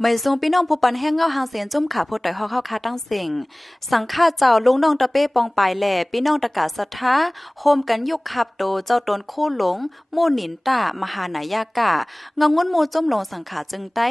ไม่ทรงพี่น้องผู้ปันแห้งเงาหางเสียนจุ่มขาผู้ต่อยฮอกเข้าคาตั้งเสียงสังฆาเจ้าลุงน้องตะเป้ปองปลายแหล่พี่น้องตะกาศรัทธาโฮมกันยุกขับโตเจ้าตนคู่หลงมู่หนินตามหานายากะงงงนมูจุ่มลงสังขาจึงไต้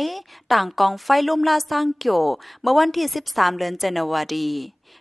ต่างกองไฟลุ่มล่าสร้างเกี่ยวเมื่อวันที่ 13เดือนเจนวารี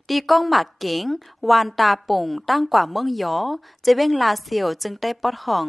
ดีก้องหมากเก๋งวานตาปุ่งตั้งกว่าเมืองยอจะเว้งลาเซียวจึงได้ปอดห้อง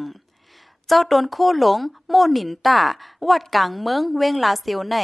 เจ้าตนคู่หลง โมหนินตาวัดกลางเมืองเว้งลาเซียวใน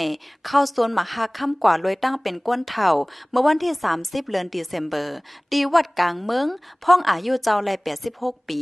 เข้าสวนมาหาค่ำกว่าลอยตั้งเป็นก้นเถ่า เมื่อวันที่ 30เดือนดีเซมเบอร์ดีวัดกลางเมืองพ่องอายุเจ้าไร86ปี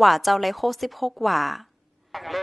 ว่าเจ้าไร66ว่า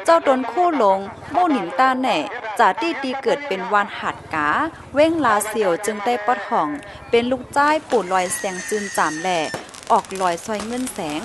เจ้าตนคู่หลง โมหนินตาแน่จ่าตี้ตีเกิดเป็นวานหัดกา เว้งลาเซียวจึงได้ปอดห่อง เป็นลูกจ้ายปู่ลอยแสงจืนจามแหล่ออกลอยซอยเงินแสง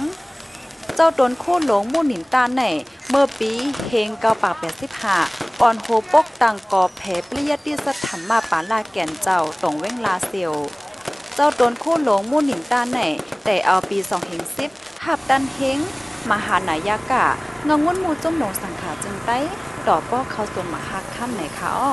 เจ้าตนคู่หลงมู่หนินตาในเมื่อปีเฮงเกาปากแปดสิบห้าอ่อนโฮปกตังกอแผเปลี่ยติสถัมมาปาลาแก่นเจ้าตรงเว้งลาเซียวเจ้าตนคู่หลงมู่หนินตาในแต่เอาปีสองเฮงสิบหับดันเฮงมหานายากะเงงวนมูจมหนงสังขาจึงไต้ต่อป้อเขาส่วนมหาค่ำไหนคะอ้อ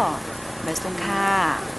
ไม่ทรงค่ะ